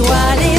Wally